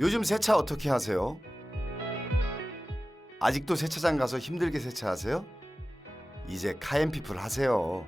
요즘 세차 어떻게 하세요? 아직도 세차장 가서 힘들게 세차하세요? 이제 카엠피플 하세요.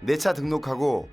내 차 등록하고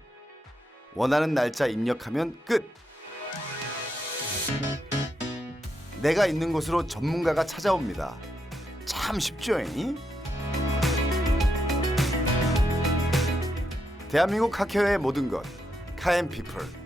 원하는 날짜 입력하면 끝. 내가 있는 곳으로 전문가가 찾아옵니다. 참 쉽죠? 잉? 대한민국 학회의 모든 것 카엠피플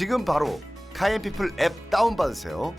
지금 바로 카엠피플 앱 다운받으세요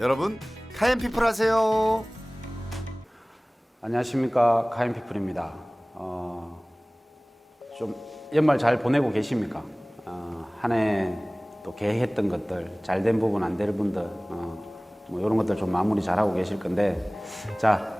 여러분 카엠피플 하세요 안녕하십니까 가인피플입니다. 어, 좀 연말 잘 보내고 계십니까? 어, 한해또 계획했던 것들 잘 된 부분 안 될 분들 어, 뭐 이런 것들 좀 마무리 잘 하고 계실 건데 자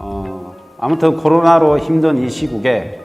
어, 아무튼 코로나로 힘든 이 시국에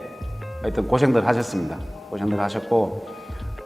하여튼 고생들 하셨습니다. 고생들 하셨고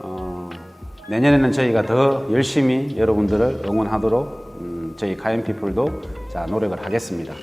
어, 내년에는 저희가 더 열심히 여러분들을 응원하도록 음, 저희 가인피플도 자 노력을 하겠습니다.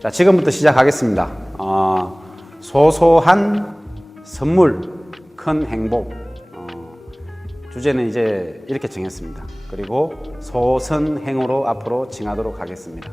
자, 지금부터 시작하겠습니다. 어, 소소한 선물, 큰 행복. 어, 주제는 이제 이렇게 정했습니다. 그리고 소선행으로 앞으로 징하도록 하겠습니다.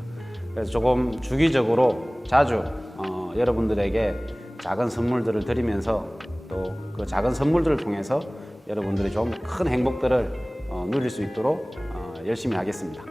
그래서 조금 주기적으로 자주 어, 여러분들에게 작은 선물들을 드리면서 또 그 작은 선물들을 통해서 여러분들이 좀 큰 행복들을 어, 누릴 수 있도록 어, 열심히 하겠습니다.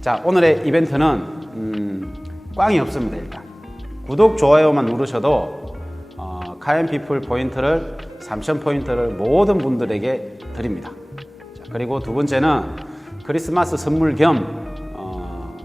자, 오늘의 이벤트는 음, 꽝이 없습니다, 일단. 구독, 좋아요만 누르셔도 어, 카엠피플 포인트를 3,000포인트를 모든 분들에게 드립니다. 자, 그리고 두 번째는 크리스마스 선물 겸 어,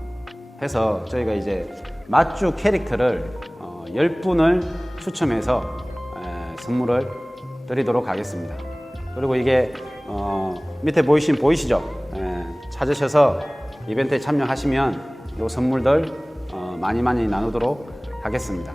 해서 저희가 이제 맛주 캐릭터를 어, 10분을 추첨해서 에, 선물을 드리도록 하겠습니다. 그리고 이게 어, 밑에 보이신 보이시죠? 에, 찾으셔서 이벤트에 참여하시면 이 선물들 어, 많이 많이 나누도록 하겠습니다.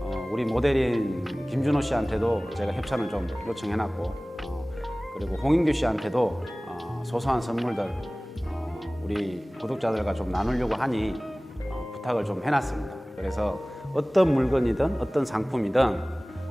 어, 우리 모델인 김준호 씨한테도 제가 협찬을 좀 요청해놨고 어, 그리고 홍인규 씨한테도 어, 소소한 선물들 어, 우리 구독자들과 좀 나누려고 하니 어, 부탁을 좀 해놨습니다. 그래서 어떤 물건이든 어떤 상품이든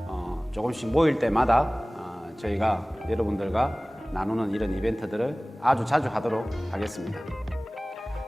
어, 조금씩 모일 때마다 어, 저희가 여러분들과 나누는 이런 이벤트들을 아주 자주 하도록 하겠습니다.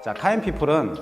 자, 카엠피플은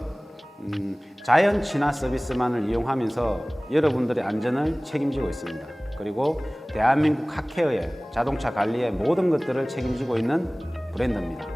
음, 자연 친화 서비스만을 이용하면서 여러분들의 안전을 책임지고 있습니다. 그리고 대한민국 학회의 자동차 관리의 모든 것들을 책임지고 있는 브랜드입니다.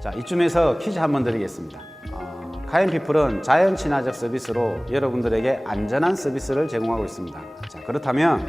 자, 이쯤에서 퀴즈 한번 드리겠습니다. 어, 카엠피플은 자연 친화적 서비스로 여러분들에게 안전한 서비스를 제공하고 있습니다. 자, 그렇다면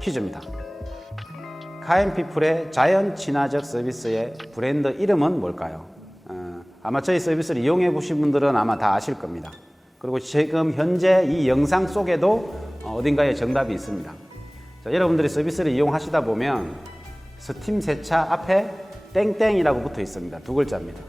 퀴즈입니다. 카엠피플의 자연 친화적 서비스의 브랜드 이름은 뭘까요? 어, 아마 저희 서비스를 이용해 보신 분들은 아마 다 아실 겁니다. 그리고 지금 현재 이 영상 속에도 어, 어딘가에 정답이 있습니다. 자, 여러분들이 서비스를 이용하시다 보면 스팀 세차 앞에 땡땡이라고 붙어 있습니다. 두 글자입니다.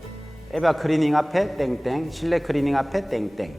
에바 클리닝 앞에 땡땡, 실내 클리닝 앞에 땡땡.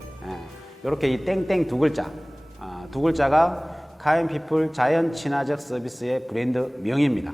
이렇게 이 땡땡 두 글자, 아, 두 글자가 카엠피플 자연 친화적 서비스의 브랜드 명입니다.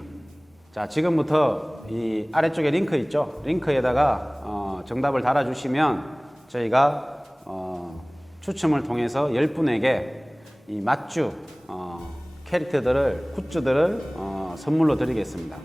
자, 지금부터 이 아래쪽에 링크 있죠? 링크에다가 어, 정답을 달아주시면 저희가 어, 추첨을 통해서 10분에게 이 맛주 어, 캐릭터들을, 굿즈들을 어, 선물로 드리겠습니다.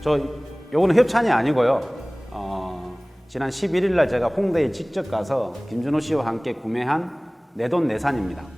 저, 요거는 협찬이 아니고요. 어, 지난 11일 날 제가 홍대에 직접 가서 김준호 씨와 함께 구매한 내돈내산입니다.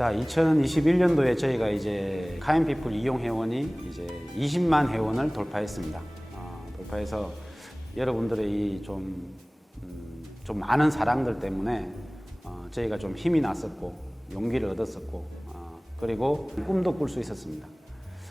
자, 2021년도에 저희가 이제 카인피플 이용 회원이 이제 20만 회원을 돌파했습니다. 아, 돌파해서 여러분들의 이 좀 음, 좀 많은 사랑들 때문에 어, 저희가 좀 힘이 났었고 용기를 얻었었고 어, 그리고 꿈도 꿀 수 있었습니다.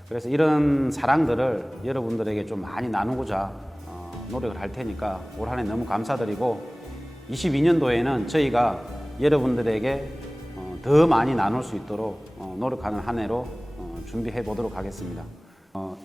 그래서 이런 사랑들을 여러분들에게 좀 많이 나누고자 어, 노력을 할 테니까 올 한해 너무 감사드리고 22년도에는 저희가 여러분들에게 어, 더 많이 나눌 수 있도록 어, 노력하는 한 해로 어, 준비해 보도록 하겠습니다. 어,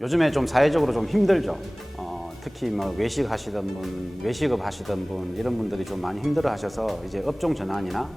요즘에 좀 사회적으로 좀 힘들죠. 어, 특히 뭐 외식 하시던 분, 외식업 하시던 분 이런 분들이 좀 많이 힘들어 하셔서 이제 업종 전환이나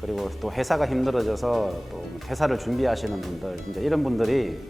그리고 또 회사가 힘들어져서 또 퇴사를 준비하시는 분들 이제 이런 분들이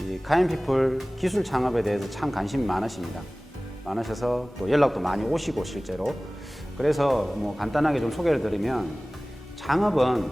이 카인피플 기술 창업에 대해서 참 관심이 많으십니다. 많으셔서 또 연락도 많이 오시고 실제로 그래서 뭐 간단하게 좀 소개를 드리면 창업은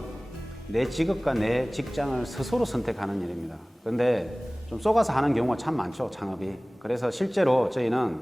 내 직업과 내 직장을 스스로 선택하는 일입니다. 그런데 좀 쏘가서 하는 경우가 참 많죠 창업이. 그래서 실제로 저희는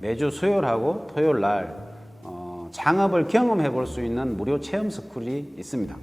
매주 수요일하고 토요일 날 어, 창업을 경험해 볼 수 있는 무료 체험 스쿨이 있습니다.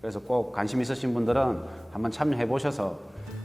그래서 꼭 관심 있으신 분들은 한번 참여해 보셔서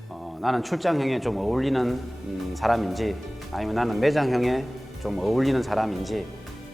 어, 나는 출장형에 좀 어울리는 음, 사람인지 아니면 나는 매장형에 좀 어울리는 사람인지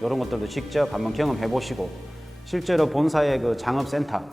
이런 것들도 직접 한번 경험해 보시고 실제로 본사의 그 창업센터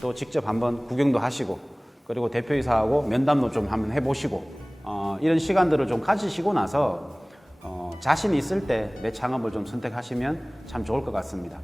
또 직접 한번 구경도 하시고 그리고 대표이사하고 면담도 좀 한번 해보시고 어, 이런 시간들을 좀 가지시고 나서 어, 자신 있을 때 내 창업을 좀 선택하시면 참 좋을 것 같습니다.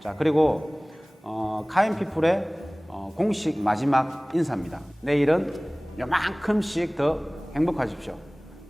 자 그리고 어, 카인피플의 어, 공식 마지막 인사입니다. 내일은 요만큼씩 더 행복하십시오.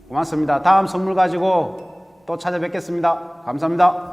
고맙습니다. 다음 선물 가지고 또 찾아뵙겠습니다. 감사합니다.